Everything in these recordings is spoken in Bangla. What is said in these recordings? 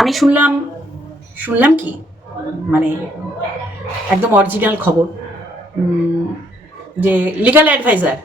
আমি শুনলাম শুনলাম কি? মানে একদম অরিজিনাল খবর যে লিগাল অ্যাডভাইজার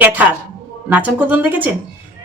ক্যাথার, নাচান কদন দেখেছেন?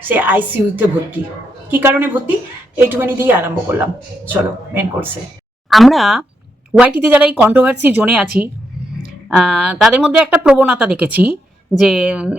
সে আইসিইউতে ভর্তি। কি কারণে ভর্তি? এইটুখানি দিয়ে আরম্ভ করলাম। চলো মেন কোর্সে আমরা ওয়াইটিতে যারা এই কন্ট্রোভার্সি জোনে আছি তাদের মধ্যে একটা প্রবণতা দেখেছি। যে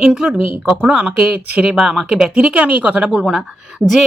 ইনক্লুড মি কখনো আমাকে ছেড়ে বা আমাকে ব্যতি রেখে আমি এই কথাটা বলব না। যে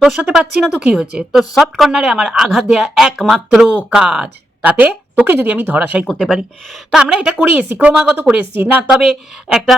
তোর সাথে পাচ্ছি না তো কি হয়েছে? তোর সফট কর্নারে আমার আঘাত দেওয়া একমাত্র কাজ। তাতে তোকে যদি আমি ধরাশায়ী করতে পারি। তা আমরা এটা করে এসেছি, ক্রমাগত করে এসেছি। না, তবে একটা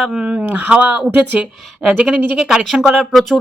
হাওয়া উঠেছে যেখানে নিজেকে কারেকশন করার প্রচুর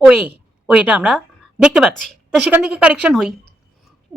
ওয়ে ওয়েটা আমরা দেখতে পাচ্ছি। তা সেখান থেকে কারেকশন হই।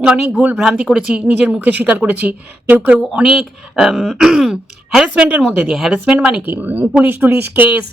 অনেক ভুল ভ্রান্তি করেছি, নিজের মুখে স্বীকার করেছি। কেউ কেউ অনেক হ্যারাসমেন্টের মধ্যে দিয়ে হ্যারাসমেন্ট মানে কি? পুলিশ টুলিশ কেস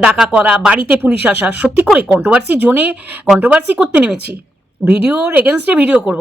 ডাকা করা, বাড়িতে পুলিশ আসা, সত্যি করে কন্ট্রোভার্সি জোনে কন্ট্রোভার্সি করতে নেমেছি। ভিডিওর এগেনস্টে ভিডিও করব।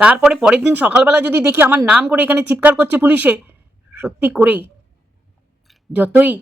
তারপরে পরের দিন সকালবেলা যদি দেখি আমার নাম করে এখানে চিৎকার করছে পুলিশে, সত্যি করেই। যতই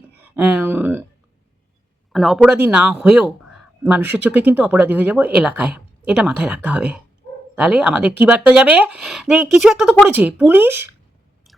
মানে অপরাধী না হয়েও মানুষের চোখে কিন্তু অপরাধী হয়ে যাব এলাকায়। এটা মাথায় রাখতে হবে। তাহলে আমাদের কী বার্তা যাবে? যে কিছু একটা তো করেছে। পুলিশ?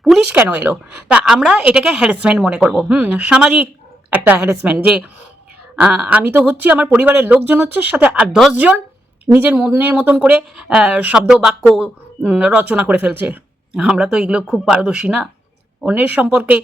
পুলিশ কেন এলো? তা আমরা এটাকে হ্যারাসমেন্ট মনে করব। হুম, সামাজিক একটা হ্যারাসমেন্ট যে আমি তো হচ্ছি, আমার পরিবারের লোকজন হচ্ছে, সাথে আর দশজন নিজের মনের মতন করে শব্দ, বাক্য রচনা করে ফেলছে। আমরা তো এগুলো খুব পারদর্শী না। অন্যের সম্পর্কে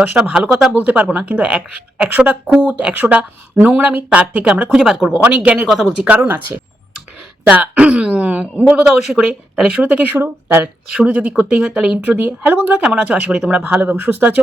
দশটা ভালো কথা বলতে পারব না, কিন্তু এক, একশোটা খুঁত, একশোটা নোংরামি তার থেকে আমরা খুঁজে বার করব। অনেক জ্ঞানের কথা বলছি, কারণ আছে। তা, বলব তো অবশ্যই করে। তাহলে শুরু থেকে শুরু, তার শুরু যদি করতেই হয় তাহলে ইন্ট্রো দিয়ে। হ্যালো বন্ধুরা, কেমন আছো? আশা করি তোমরা ভালো এবং সুস্থ আছো।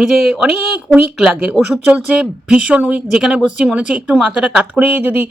নিজে অনেক উইক লাগে, ওষুধ চলছে, ভীষণ উইক যেখানে বসছি, মনে হচ্ছে একটু মাথাটা কাত করে যদি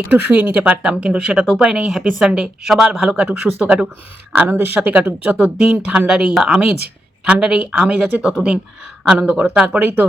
একটু শুয়ে নিতে পারতাম, কিন্তু সেটা তো উপায় নেই। হ্যাপি সানডে সবার ভালো কাটুক, সুস্থ কাটুক, আনন্দের সাথে কাটুক। যত দিন ঠান্ডার এই আমেজ, ঠান্ডার এই আমেজ আছে, ততদিন আনন্দ করো। তারপরেই তো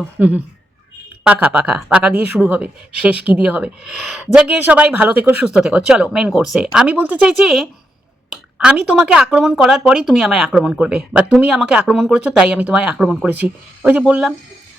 হুম হুম, পাকা পাকা পাকা দিয়ে শুরু হবে শেষ কি দিয়ে হবে? যাকে সবাই ভালো থেকো সুস্থ থেকো। চলো মেন কোর্সে আমি বলতে চাইছি আমি তোমাকে আক্রমণ করার পরই তুমি আমায় আক্রমণ করবে বা তুমি আমাকে আক্রমণ করেছ তাই আমি তোমায় আক্রমণ করেছি। ওই যে বললাম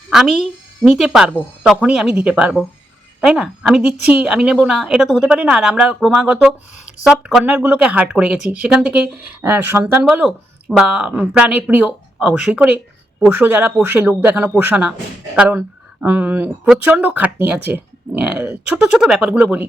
আমি নিতে পারব তখনই আমি দিতে পারব। তাই না? আমি দিচ্ছি আমি নেব না এটা তো হতে পারে না। আর আমরা ক্রমাগত সফট কর্নারগুলোকে হার্ট করে গেছি। সেখান থেকে সন্তান বলো বা প্রাণে প্রিয় অবশ্যই করে। পোষ্য যারা পোষে লোক দেখানো পোষা না। কারণ প্রচণ্ড খাটনি আছে। ছোট ছোট ব্যাপারগুলো বলি।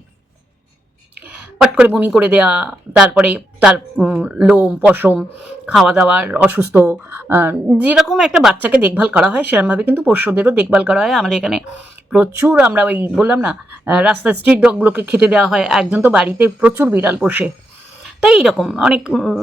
পট করে বমি করে দেয়া, তারপরে তার লোম, পশম খাওয়া দাওয়ার অসুস্থ যেরকম একটা বাচ্চাকে দেখভাল করা হয় সেরকমভাবে কিন্তু পোষ্যদেরও দেখভাল করা হয়। আমাদের এখানে প্রচুর আমরা ওই বললাম না রাস্তার স্ট্রিট ডগগুলোকে খেতে দেওয়া হয়। একজন তো বাড়িতে প্রচুর বিড়াল পোষে। তাই এইরকম অনেক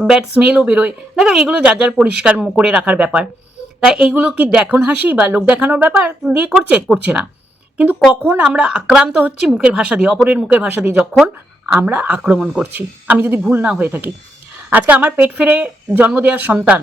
ব্যাড স্মেলও বেরোয়। দেখো, এগুলো যার যার পরিষ্কার করে রাখার ব্যাপার। তাই এইগুলো কি দেখন হাসি বা লোক দেখানোর ব্যাপার? দিয়ে করছে? করছে না। কিন্তু কখন আমরা আক্রান্ত হচ্ছি মুখের ভাষা দিয়ে, অপরের মুখের ভাষা দিয়ে যখন আমরা আক্রমণ করছি? আমি যদি ভুল না হয়ে থাকি। আজকে আমার পেট ফেরে জন্ম দেওয়ার সন্তান,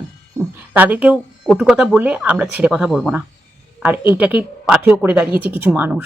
তাদেরকেও কটু কথা বললে আমরা ছেড়ে কথা বলব না। আর এইটাকেই পাথেও করে দাঁড়িয়েছে কিছু মানুষ।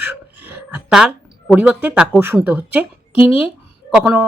আর তার পরিবর্তে তাকেও শুনতে হচ্ছে। কী নিয়ে? কখনো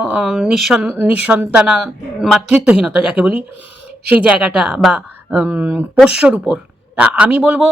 নিঃসন, নিঃসন্তানা, মাতৃত্বহীনতা যাকে বলি, সেই জায়গাটা বা পোষ্যর উপর। তা আমি বলব,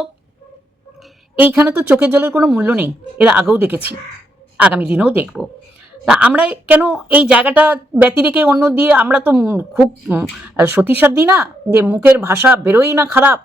এইখানে তো চোখের জলের কোনো মূল্য নেই, এর আগেও দেখেছি, আগামী দিনেও দেখব। তা আমরা কেন এই জায়গাটা ব্যতি রেখে অন্য দিয়ে আমরা তো খুব দিই না? যে মুখের ভাষা বেরোই না খারাপ।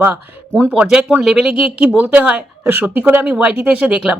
বা কোন পর্যায়ে, কোন লেভেলে গিয়ে কি বলতে হয়? সত্যি করে আমি ওয়াইটিতে এসে দেখলাম।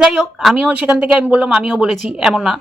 যাই হোক, আমিও সেখান থেকে আমি বললাম, আমিও বলেছি, এমন না।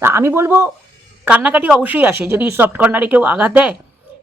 তা আমি বলব, কান্নাকাটি অবশ্যই আসে। যদি সফট কর্নারে কেউ আঘাত দেয়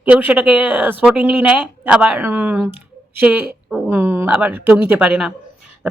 কেউ সেটাকে স্পোর্টিংলি নেয়, আবার সে আবার কেউ নিতে পারে না।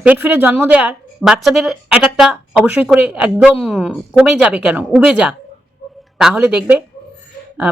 পেট ফিরে জন্ম দেওয়ার বাচ্চাদের অ্যাটাকটা অবশ্যই করে একদম কমে যাবে কেন? উবে যাক। তাহলে দেখবে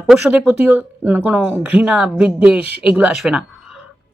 পোষ্যদের প্রতিও কোনো ঘৃণা, বিদ্বেষ এগুলো আসবে না।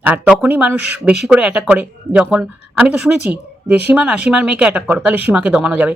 আর তখনই মানুষ বেশি করে অ্যাটাক করে, যখন, আমি তো শুনেছি যে সীমা না সীমার মেয়েকে অ্যাটাক করো, তাহলে সীমাকে দমানো যাবে।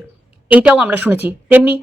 এইটাও আমরা শুনেছি। তেমনি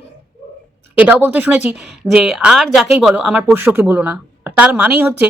এটাও বলতে শুনেছি যে, আর যাকেই বলো, আমার পোষ্যকে বলো না। তার মানেই হচ্ছে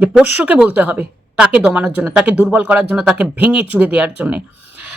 যে পোষ্যকে বলতে হবে তাকে দমানোর জন্য, তাকে দুর্বল করার জন্য, তাকে ভেঙে চুড়ে দেওয়ার জন্যে।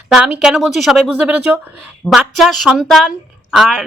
তা আমি কেন বলছি সবাই বুঝতে পেরেছ? বাচ্চা, সন্তান আর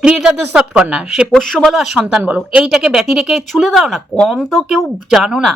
ক্রিয়েটারদের সফট কর্নার সে পোষ্য বলো আর সন্তান বলো, এইটাকে ব্যতি রেখে ছুলে দাও না। কম তো কেউ জানো না,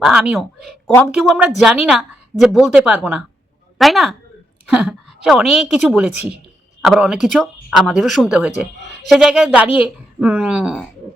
বা আমিও, কম কেউ আমরা জানি না যে বলতে পারব না, তাই না? সে অনেক কিছু বলেছি। আবার অনেক কিছু আমাদেরও শুনতে হয়েছে। সে জায়গায় দাঁড়িয়ে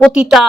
পতিতা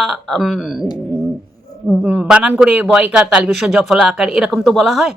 বানান করে বয়কার তালবিশ্ব জফলা আকার এরকম তো বলা হয়।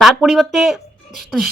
তার পরিবর্তে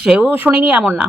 সেও শোনেনি এমন না।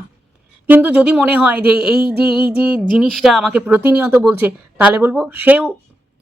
কিন্তু যদি মনে হয় যে এই যে এই যে জিনিসটা আমাকে প্রতিনিয়ত বলছে, তাহলে বলব সেও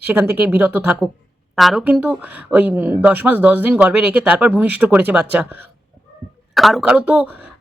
সেখান থেকে বিরত থাকুক। তারও কিন্তু ওই দশ মাস, দশ দিন গর্বে রেখে তারপর ভূমিষ্ঠ করেছে বাচ্চা। কারও কারও তো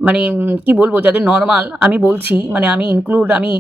মানে কি বলব, যাদের নর্মাল আমি বলছি মানে আমি ইনক্লুড আমি,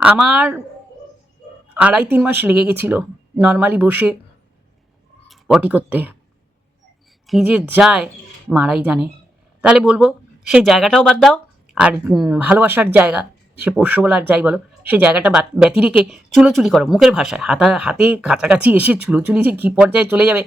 আমার আড়াই, তিন মাস লেগে গেছিল নর্মালি বসে পটি করতে। কী যে যায়, মারাই জানে। তাহলে বলব সেই জায়গাটাও বাদ দাও, আর ভালোবাসার জায়গা, সে পোষ্য বলার যাই বলো সেই জায়গাটা ব্যতি রেখে চুলোচুলি করো, মুখের ভাষায়, হাতা, হাতে কাছাকাছি এসে চুলোচুলি যে কী পর্যায়ে চলে যাবে,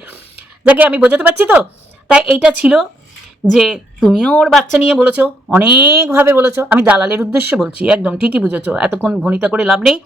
যাকে আমি বোঝাতে পারছি তো? তাই এইটা ছিল যে তুমিও ওর বাচ্চা নিয়ে বলেছ, অনেকভাবে বলেছ। আমি দালালের উদ্দেশ্যে বলছি, একদম ঠিকই বুঝেছ, এতক্ষণ ভনিতা করে লাভ নেই।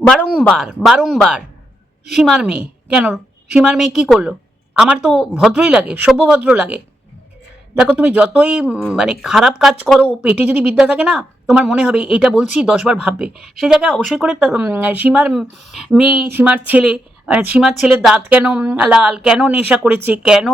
বারংবার বারংবার সীমার মেয়ে, কেন? সীমার মেয়ে কী করল? আমার তো ভদ্রই লাগে, সভ্যভদ্র লাগে। দেখো, তুমি যতই মানে খারাপ কাজ করো, পেটে যদি বিদ্যা থাকে না, তোমার মনে হবে এটা বলছি, দশবার ভাববে। সে জায়গায় অবশ্যই করে সীমার মেয়ে, সীমার ছেলে মানে সীমার ছেলের দাঁত কেন লাল, কেন নেশা করেছে, কেন?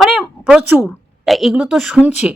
মানে প্রচুর। তা এগুলো তো শুনছে।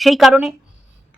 সেই কারণে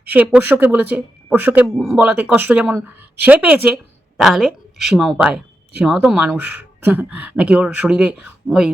সে পোষ্যকে বলেছে, পোষ্যকে বলাতে কষ্ট যেমন সে পেয়েছে, তাহলে সীমাও পায়। সীমাও তো মানুষ। নাকি ওর শরীরে ওই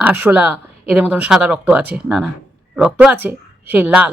আরশোলা, এদের মতন সাদা রক্ত আছে? না না, রক্ত আছে, সে লাল।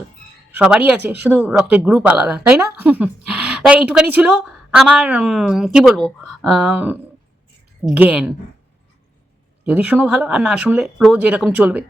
সবারই আছে, শুধু রক্তের গ্রুপ আলাদা, তাই না? তাই এইটুখানি ছিল আমার কি বলব জ্ঞান। যদি শোনো ভালো, আর না শুনলে রোজ এরকম চলবে।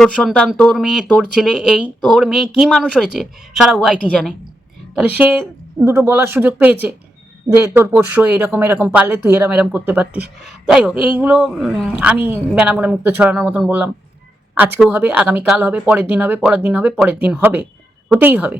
তোর সন্তান, তোর মেয়ে, তোর ছেলে, এই তোর মেয়ে কি মানুষ হয়েছে? সারা ওয়াইটি জানে। তাহলে সে দুটো বলার সুযোগ পেয়েছে যে তোর পোষ্য এরকম এরকম পারলে তুই এরম এরম করতে পারতিস। যাই হোক, এইগুলো আমি বেনামনে মুক্ত ছড়ানোর মতন বললাম। আজকেও হবে, আগামীকাল হবে, পরের দিন হবে, পরের দিন হবে, পরের দিন হবে। হতেই হবে।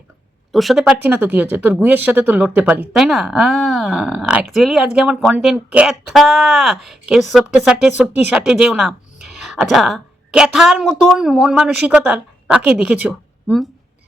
তোর সাথে পারছি না তো কী হচ্ছে? তোর গুয়ের সাথে তো লড়তে পারি, তাই না? অ্যাকচুয়ালি আজকে আমার কন্টেন্ট ক্যাথা কেউ সপ্টে সাটে সট্টি সাটে যেও না। আচ্ছা ক্যাথার মতন মন মানসিকতার কাকে দেখেছ? হুম?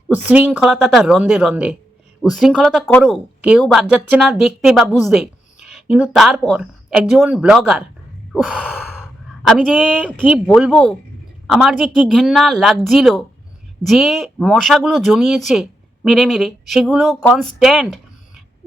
উশৃঙ্খলতা তার রন্দে রন্দে উশৃঙ্খলতা করো, কেউ বাদ যাচ্ছে না দেখতে বা বুঝতে। কিন্তু তারপর একজন ব্লগার, উফ, আমি যে কি বলব? আমার যে কি ঘেন্না লাগছিল, যে মশাগুলো জমিয়েছে মেরে মেরে, সেগুলো কনস্ট্যান্ট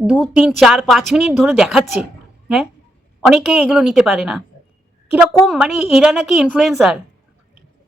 দু, তিন, চার, পাঁচ মিনিট ধরে দেখাচ্ছে হ্যাঁ? অনেকে এগুলো নিতে পারে না। কীরকম? মানে এরা নাকি ইনফ্লুয়েন্সার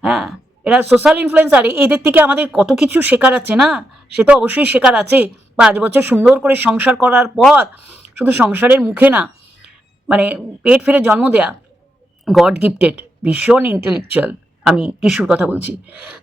হ্যাঁ এরা সোশ্যাল ইনফ্লুয়েন্সার এদের থেকে আমাদের কত কিছু শেখার আছে না? সে তো অবশ্যই শেখার আছে। পাঁচ বছর সুন্দর করে সংসার করার পর শুধু সংসারের মুখে না মানে পেট ফেলে জন্ম দেয়া গড গিফটেড ভীষণ ইন্টেলেকচুয়াল আমি কিশোর কথা বলছি।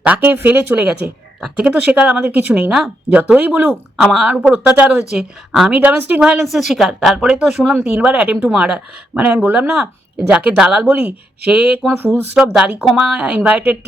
তাকে ফেলে চলে গেছে। তার থেকে তো শেখার আমাদের কিছু নেই না? যতই বলুক, আমার উপর অত্যাচার হয়েছে। আমি ডোমেস্টিক ভায়োলেন্সের শিকার। তারপরে তো শুনলাম তিনবার অ্যাটেম্প টু মার্ডার মানে আমি বললাম না যাকে দালাল বলি সে কোনো ফুল স্টপ দাড়ি কমা ইনভাইটেড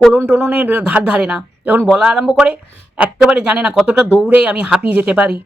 কোলন টোলনের ধার ধারে না। যখন বলা আরম্ভ করে একেবারে জানে না কতটা দৌড়ে আমি হাঁপিয়ে যেতে পারি।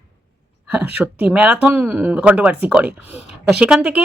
হ্যাঁ, সত্যি ম্যারাথন কন্ট্রোভার্সি করে। তা সেখান থেকে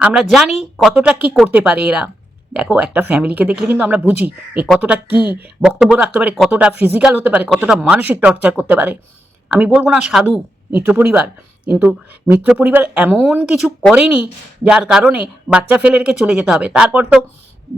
আমরা জানি কতটা কি করতে পারে এরা। দেখো একটা ফ্যামিলিকে দেখলে কিন্তু আমরা বুঝি এই কতটা কি বক্তব্য রাখতে পারে কতটা ফিজিক্যাল হতে পারে কতটা মানসিক টর্চার করতে পারে। আমি বলব না সাধু মিত্র পরিবার। কিন্তু মিত্র পরিবার এমন কিছু করেনি যার কারণে বাচ্চা ফেলে রেখে চলে যেতে হবে। তারপর তো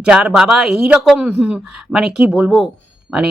যার বাবা এই রকম মানে কি বলব মানে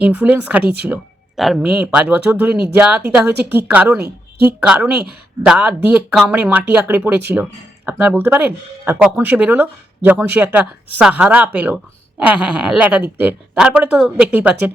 ইনফ্লুয়েন্স খাটিয়েছিল। তার মেয়ে পাঁচ বছর ধরে নির্যাতিতা হয়েছে কি কারণে? কি কারণে দাঁত দিয়ে কামড়ে মাটি আঁকড়ে পড়েছিল? আপনারা বলতে পারেন? আর কখন সে বেরোলো? যখন সে একটা সাহারা পেল। হ্যাঁ হ্যাঁ হ্যাঁ ল্যাটা দিকতে তারপরে তো দেখতেই পাচ্ছেন।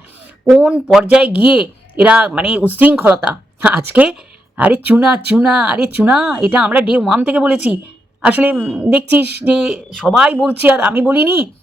কোন পর্যায়ে গিয়ে এরা মানে উশৃঙ্খলতা আজকে? আরে চুনা চুনা, আরে চুনা, এটা আমরা ডে ওয়ান থেকে বলেছি। আসলে দেখছিস যে সবাই বলছে আর আমি বলিনি।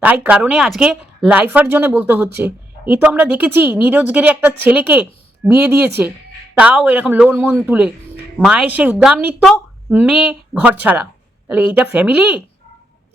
তাই কারণে আজকে লাইফার জন্য বলতে হচ্ছে। এই তো আমরা দেখেছি নীরজগিরি একটা ছেলেকে বিয়ে দিয়েছে। তাও এরকম লোন মন তুলে। মায়ের সেই উদ্যাম নিত্য, মেয়ে ঘর ছাড়া। তাহলে এইটা ফ্যামিলি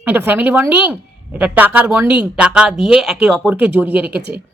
এটা ফ্যামিলি বন্ডিং এটা টাকার বন্ডিং টাকা দিয়ে একে অপরকে জড়িয়ে রেখেছে।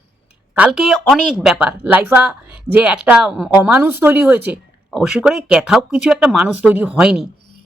কালকে অনেক ব্যাপার। লাইফা যে একটা অমানুষ তৈরি হয়েছে, অবশ্যই করে ক্যাথাও কিছু একটা মানুষ তৈরি হয়নি।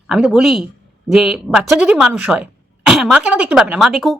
আমি তো বলি যে বাচ্চা যদি মানুষ হয়, মা কেন দেখতে পাবে না? মা দেখুক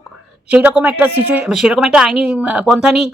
সেই রকম একটা সিচুয়ে সেরকম একটা আইনি পন্থা নেই।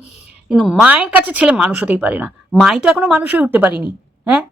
কিন্তু মায়ের কাছে ছেলে মানুষ হতেই পারে না। মাই তো এখনও মানুষ হয়ে উঠতে পারিনি হ্যাঁ?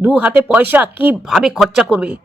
দু হাতে পয়সা, কীভাবে খরচা করবে?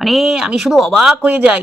মানে আমি শুধু অবাক হয়ে যাই।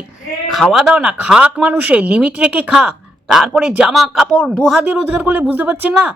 খাওয়া দাওয়া না, খাক মানুষে লিমিট রেখে খাক। তারপরে জামা কাপড় দু হাতে রোজগার করলে বুঝতে পারছেন না?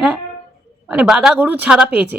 হ্যাঁ? মানে বাদা গরু ছাড়া পেয়েছে।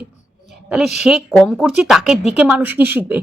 তাহলে সে কম করছে, তাকে দিকে মানুষ কি শিখবে?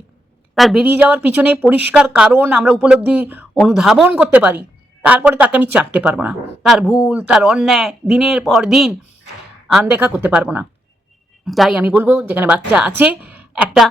তার বেরিয়ে যাওয়ার পিছনে পরিষ্কার কারণ আমরা উপলব্ধি অনুধাবন করতে পারি। তারপরে তাকে আমি চাটতে পারব না। তার ভুল, তার অন্যায় দিনের পর দিন আনদেখা করতে পারব না। তাই আমি বলব, যেখানে বাচ্চা আছে, একটা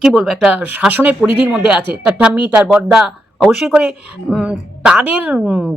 কি বলব, একটা শাসনের পরিধির মধ্যে আছে। তার ঠাম্মি, তার বর্দা অবশ্যই করে তাদের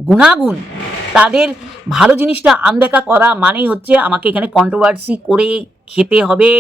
গুণাগুণ, তাদের ভালো জিনিসটা আনদেখা করা মানেই হচ্ছে আমাকে এখানে কন্ট্রোভার্সি করে খেতে হবে।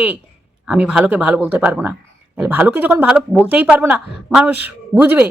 আমি ভালোকে ভালো বলতে পারব না। তাহলে ভালোকে যখন ভালো বলতেই পারব না, মানুষ বুঝবে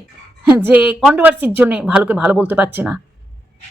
যে কন্ট্রোভার্সির জন্যে ভালোকে ভালো বলতে পারছে না।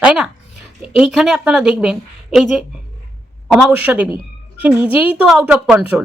তাই না? এইখানে আপনারা দেখবেন, এই যে অমাবস্যা দেবী, সে নিজেই তো আউট অফ কন্ট্রোল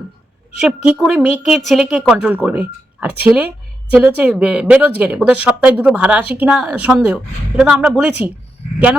সে কী করে মেয়েকে, ছেলেকে কন্ট্রোল করবে? আর ছেলে ছেলে হচ্ছে বেরোজগারে, বোধহয় সপ্তাহে দুটো ভাড়া আসে কিনা সন্দেহ। এটা তো আমরা বলেছি। কেন?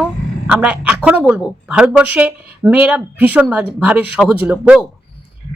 আমরা এখনও বলব, ভারতবর্ষে মেয়েরা ভীষণ ভাজ- ভাবে সহজলভ্য।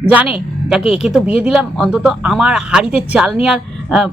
জানে? যাকে একে তো বিয়ে দিলাম, অন্তত আমার হাড়িতে চাল নেওয়ার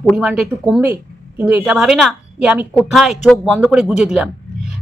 পরিমাণটা একটু কমবে। কিন্তু এটা ভাবে না যে আমি কোথায় চোখ বন্ধ করে গুজে দিলাম।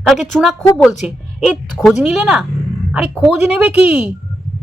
কালকে চুনা খুব বলছে এই খোঁজ নিলে না? আরে খোঁজ নেবে কি?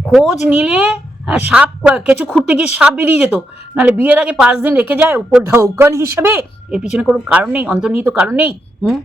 খোঁজ নিলে আহ, সাপ কিছু খুঁড়তে গিয়ে সাপ বেরিয়ে যেত। নাহলে বিয়ের আগে পাঁচ দিন রেখে যায় উপর ঢৌকন হিসাবে। এর পিছনে কোনো কারণ নেই অন্তর্নিহিত কারণ নেই হুম?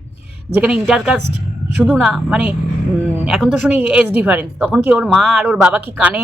যেখানে ইন্টারকাস্ট শুধু না মানে এখন তো শুনি এজ ডিফারেন্স তখন কি ওর মা আর ওর বাবা কি কানে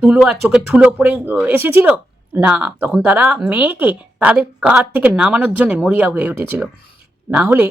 তুলো আর চোখের ঠুলো পরে এসেছিল? না তখন তারা মেয়েকে তাদের কাঁধ থেকে নামানোর জন্য মরিয়া হয়ে উঠেছিল। না হলে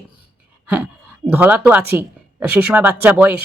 হ্যাঁ ধলা তো আছেই। সেই সময় বাচ্চা বয়স।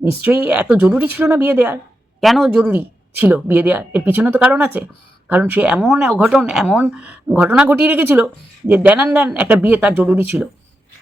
নিশ্চয়ই এত জরুরি ছিল না বিয়ে দেওয়ার কেন জরুরি? ছিল বিয়ে দেওয়ার। এর পিছনে তো কারণ আছে। কারণ সে এমন অঘটন, এমন ঘটনা ঘটিয়ে রেখেছিল যে দেন দেন একটা বিয়ে তার জরুরি ছিল।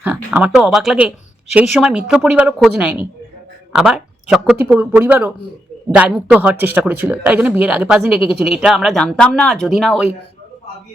হ্যাঁ আমার তো অবাক লাগে, সেই সময় মিত্র পরিবারও খোঁজ নেয়নি। আবার চক্রবর্তী পরিবারও দায়মুক্ত হওয়ার চেষ্টা করেছিল। তাই জন্য বিয়ের আগে পাঁচ দিন রেখে গেছিল। এটা আমরা জানতাম না, যদি না ওই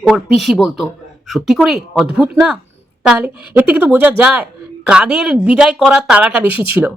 ওর পিসি বলতো। সত্যি করে? অদ্ভুত না? তাহলে এর থেকে তো বোঝা যায়, কাদের বিদায় করার তাড়াটা বেশি ছিল।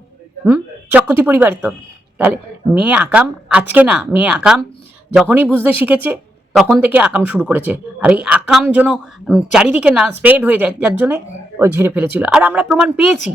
হুম? চক্রবর্তী পরিবারের তো। তাহলে মেয়ে আকাম আজকে না, মেয়ে আকাম যখনই বুঝতে শিখেছে, তখন থেকে আকাম শুরু করেছে। আর এই আকাম যেন চারিদিকে না স্প্রেড হয়ে যায়, যার জন্যে ওই ঝেড়ে ফেলেছিল। আর আমরা প্রমাণ পেয়েছি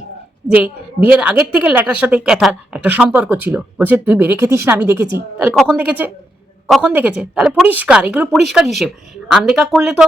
যে বিয়ের আগের থেকে ল্যাটার সাথে ক্যাথার একটা সম্পর্ক ছিল। বলছে, তুই বেড়ে খেতিস না, আমি দেখেছি। তাহলে কখন দেখেছে? কখন দেখেছে? তাহলে পরিষ্কার, এগুলো পরিষ্কার হিসেব। আনদেখা করলে তো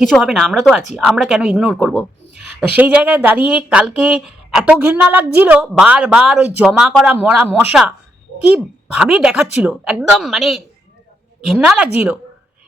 কিছু হবে না, আমরা তো আছি, আমরা কেন ইগনোর করব? তা সেই জায়গায় দাঁড়িয়ে কালকে এত ঘেন্না লাগছিল, বারবার ওই জমা করা মরা মশা কীভাবে দেখাচ্ছিল? একদম মানে ঘেন্না লাগছিল।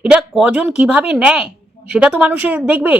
এটা কজন কীভাবে নেয়, সেটা তো মানুষে দেখবে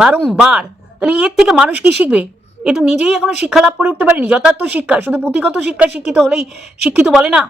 বারংবার। তাহলে এর থেকে মানুষ কি শিখবে? এ তো নিজেই এখনও শিক্ষা লাভ করে উঠতে পারেনি, যথার্থ শিক্ষা। শুধু পুঁথিগত শিক্ষা শিক্ষিত হলেই শিক্ষিত বলে না।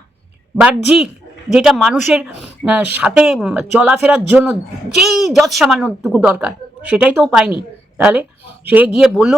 বাহ্যিক যেটা মানুষের সাথে চলাফেরার জন্য যেই যৎ সামান্যটুকু দরকার, সেটাই তো পায়নি। তাহলে সে গিয়ে বলল,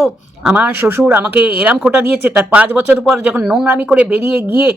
আমার শ্বশুর আমাকে এরাম খোটা দিয়েছে। তার পাঁচ বছর পর যখন নোংরামি করে বেরিয়ে গিয়ে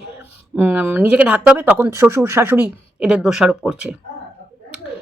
নিজেকে ঢাকতে হবে, তখন শ্বশুর, শাশুড়ি এদের দোষারোপ করছে।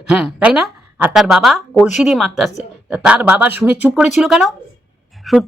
হ্যাঁ তাই না? আর তার বাবা কলসি দিয়ে মারতে আসছে। তার বাবা শুনে চুপ করেছিল কেন?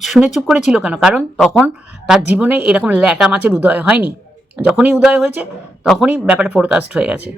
শুনে চুপ করেছিল কেন? কারণ তখন তার জীবনে এরকম ল্যাটা মাছের উদয় হয়নি। যখনই উদয় হয়েছে, তখনই ব্যাপারটা ফোরকাস্ট হয়ে গেছে।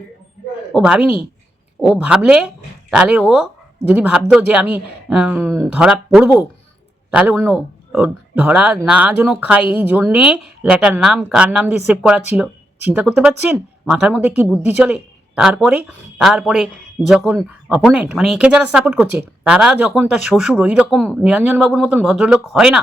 ও ভাবিনি। ও ভাবলে, তাহলে ও যদি ভাবতো যে আমি ধরা পড়ব, তাহলে অন্য ধরা না যেন খায়, এই জন্যে ল্যাটার নাম কার নাম দিয়ে সেভ করা ছিল? চিন্তা করতে পারছেন? মাথার মধ্যে কি বুদ্ধি চলে? তারপরে তারপরে যখন অপোনেন্ট মানে একে যারা সাপোর্ট করছে, তারা যখন তার শ্বশুর ওই রকম নিরঞ্জনবাবুর মতন ভদ্রলোক হয় না,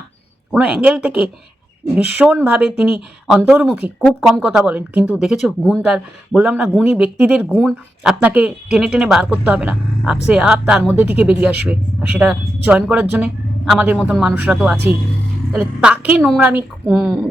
কোনো অ্যাঙ্গেল থেকে ভীষণভাবে তিনি অন্তর্মুখী, খুব কম কথা বলেন। কিন্তু দেখেছ, গুণ তার, বললাম না, গুণী ব্যক্তিদের গুণ আপনাকে টেনে টেনে বার করতে হবে না। আপসে আপ, তার মধ্যে থেকে বেরিয়ে আসবে। আর সেটা চয়ন করার জন্যে আমাদের মতন মানুষরা তো আছেই। তাহলে তাকে নোংরামি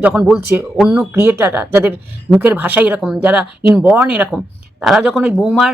যখন বলছে অন্য ক্রিয়েটাররা যাদের মুখের ভাষাই এরকম, যারা ইনবর্ন এরকম, তারা যখন ওই বৌমার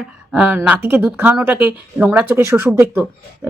নাতিকে দুধ খাওয়ানোটাকে নোংরা চোখে শ্বশুর দেখতো,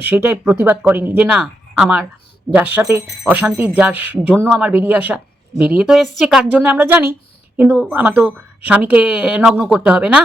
সেটাই প্রতিবাদ করেনি যে না, আমার যার সাথে অশান্তি, যার জন্য আমার বেরিয়ে আসা, বেরিয়ে তো এসছে, কার জন্য আমরা জানি, কিন্তু আমার তো স্বামীকে নগ্ন করতে হবে না।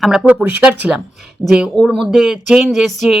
আমরা পুরো পরিষ্কার ছিলাম যে ওর মধ্যে চেঞ্জ এসছে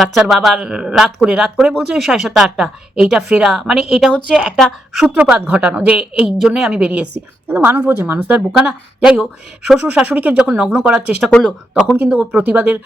বাচ্চার বাবার রাত করে রাত করে বলছে সাড়ে সাতটা, আটটা, এইটা ফেরা মানে এটা হচ্ছে একটা সূত্রপাত ঘটানো যে এই জন্যে আমি বেরিয়ে এসেছি। কিন্তু মানুষ বোঝে মানুষ তার বোকা না। যাই হোক, শ্বশুর শাশুড়িকে যখন নগ্ন করার চেষ্টা করল, তখন কিন্তু ও প্রতিবাদের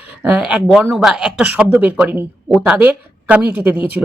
এক বর্ণ বা একটা শব্দ বের করেনি। ও তাদের কমিউনিটিতে দিয়েছিল।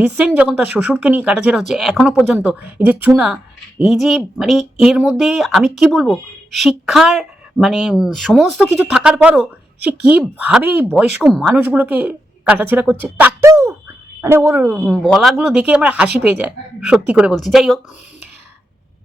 রিসেন্ট যখন তার শ্বশুরকে নিয়ে কাটাছেড়া হচ্ছে এখনও পর্যন্ত এই যে চুনা, এই যে মানে এর মধ্যে আমি কি বলব? শিক্ষার মানে সমস্ত কিছু থাকার পরও সে কীভাবে এই বয়স্ক মানুষগুলোকে কাটাছেড়া করছে তাতেও মানে ওর বলাগুলো দেখে আমার হাসি পেয়ে যায়, সত্যি করে বলছি। যাই হোক,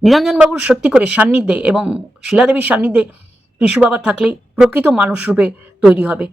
নিরঞ্জনবাবুর সত্যি করে সান্নিধ্যে এবং শিলাদেবীর সান্নিধ্যে কৃষু বাবা থাকলেই প্রকৃত মানুষরূপে তৈরি হবে।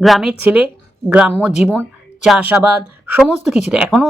গ্রামের ছেলে, গ্রাম্য জীবন, চাষাবাদ, সমস্ত কিছুতে এখনও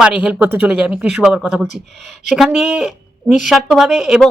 পারে হেল্প করতে চলে যায়। আমি কৃষু বাবার কথা বলছি। সেখান দিয়ে নিঃস্বার্থভাবে এবং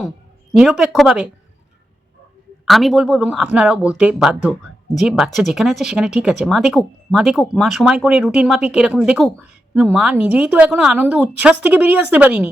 নিরপেক্ষভাবে আমি বলব এবং আপনারাও বলতে বাধ্য যে বাচ্চা যেখানে আছে সেখানে ঠিক আছে। মা দেখুক মা দেখুক, মা সময় করে রুটিন মাফিক এরকম দেখুক। কিন্তু মা নিজেই তো এখনও আনন্দ উচ্ছ্বাস থেকে বেরিয়ে আসতে পারিনি।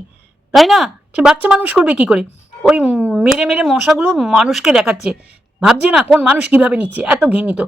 তাই না? সে বাচ্চা মানুষ করবে কি করে? ওই মেরে মেরে মশাগুলো মানুষকে দেখাচ্ছে। ভাবছে না কোন মানুষ কীভাবে নিচ্ছে? এত ঘৃণিত।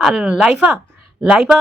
আর লাইফা লাইফা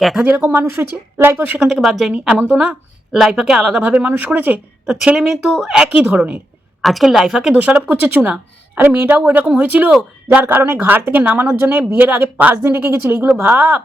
ক্যাথা যেরকম মানুষ হয়েছে লাইফা সেখান থেকে বাদ যায়নি। এমন তো না, লাইফাকে আলাদাভাবে মানুষ করেছে। তার ছেলে মেয়ে তো একই ধরনের। আজকে লাইফাকে দোষারোপ করছে চুনা। আরে মেয়েটাও ওইরকম হয়েছিল যার কারণে ঘাট থেকে নামানোর জন্য বিয়ের আগে পাঁচ দিন রেখে গেছিল। এইগুলো ভাব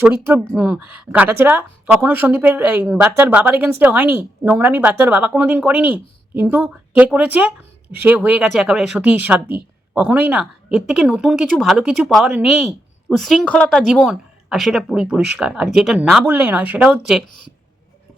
চরিত্র উম, কাটাছেড়া কখনো সন্দীপের বাচ্চার বাবার এগেনস্টে হয়নি নোংরামি বাচ্চার বাবা কোনো দিন করেনি। কিন্তু কে করেছে? সে হয়ে গেছে একেবারে সতী সাধ্যি কখনোই না এর থেকে নতুন কিছু ভালো কিছু পাওয়ার নেই। উশৃঙ্খলতা জীবন আর সেটা পুরি পরিষ্কার। আর যেটা না বললে নয় সেটা হচ্ছে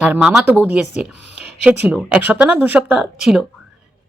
তার মামা তো বৌদি এসছে। সে ছিল এক সপ্তাহ না দু সপ্তাহ ছিল।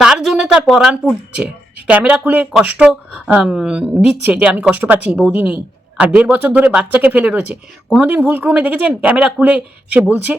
তার জন্য তার পরাণ পুড়ছে। ক্যামেরা খুলে কষ্ট দিচ্ছে যে আমি কষ্ট পাচ্ছি, বৌদি নেই। আর দেড় বছর ধরে বাচ্চাকে ফেলে রয়েছে। কোনোদিন ভুলক্রমে দেখেছেন? ক্যামেরা খুলে সে বলছে,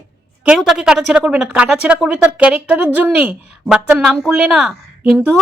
কেউ তাকে কাটাছেড়া করবে না। কাটাছেড়া করবে তার ক্যারেক্টারের জন্যে। বাচ্চার নাম করলে না, কিন্তু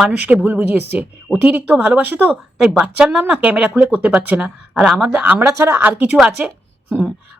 মানুষকে ভুল বুঝিয়ে এসছে। অতিরিক্ত ভালোবাসে তো, তাই বাচ্চার নাম না ক্যামেরা খুলে করতে পারছে না। আর আমাদের, আমরা ছাড়া আর কিছু আছে?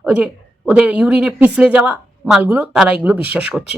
ওই যে ওদের ইউরিনে পিছলে যাওয়া মালগুলো, তারা এগুলো বিশ্বাস করছে।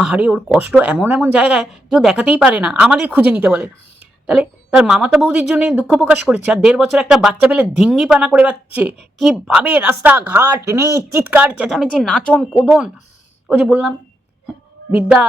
আহারে, ওর কষ্ট এমন এমন জায়গায় কেউ দেখাতেই পারে না, আমাদের খুঁজে নিতে বলে। তাহলে তার মামাতা বৌদির জন্য দুঃখ প্রকাশ করেছে, আর দেড় বছর একটা বাচ্চা পেলে ধিঙ্গি পানা করে পাচ্ছে কীভাবে রাস্তা, ঘাট নেই চিৎকার, চেঁচামেচি, নাচন, কোদন। ওই যে বললাম, বিদ্যা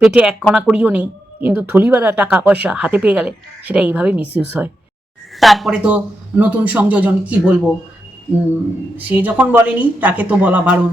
পেটে এক কণা করিও নেই, কিন্তু থলিবারা টাকা পয়সা হাতে পেয়ে গেলে সেটা এইভাবে মিসইউজ হয়। তারপরে তো নতুন সংযোজন, কি বলব? সে যখন বলেনি, তাকে তো বলা বারণ।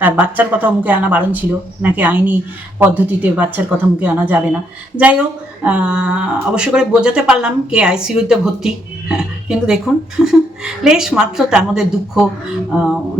তার বাচ্চার কথা মুখে আনা বারণ ছিল, নাকি আইনি পদ্ধতিতে বাচ্চার কথা মুখে আনা যাবে না। যাই হোক অবশ্য করে বোঝাতে পারলাম কে আইসিইউতে ভর্তি, কিন্তু দেখুন লেশ মাত্র তার মধ্যে দুঃখ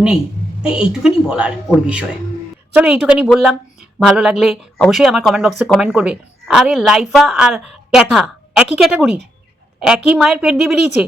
নেই। তাই এইটুকুনি বলার ওর বিষয়ে। চলো এইটুখানি বললাম, ভালো লাগলে অবশ্যই আমার কমেন্ট বক্সে কমেন্ট করবে। আরে লাইফা আর ক্যাথা, একই ক্যাটাগরির? একই মায়ের পেট দিয়ে বেরিয়েছে?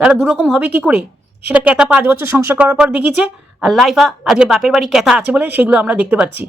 তারা দুরকম হবে কি করে? সেটা ক্যাথা পাঁচ বছর সংসার করার পর দেখিয়েছে আর লাইফা, আজকে বাপের বাড়ি ক্যাথা আছে বলে সেগুলো আমরা দেখতে পাচ্ছি।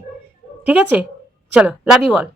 ঠিক আছে? চলো লাভ ইউ অল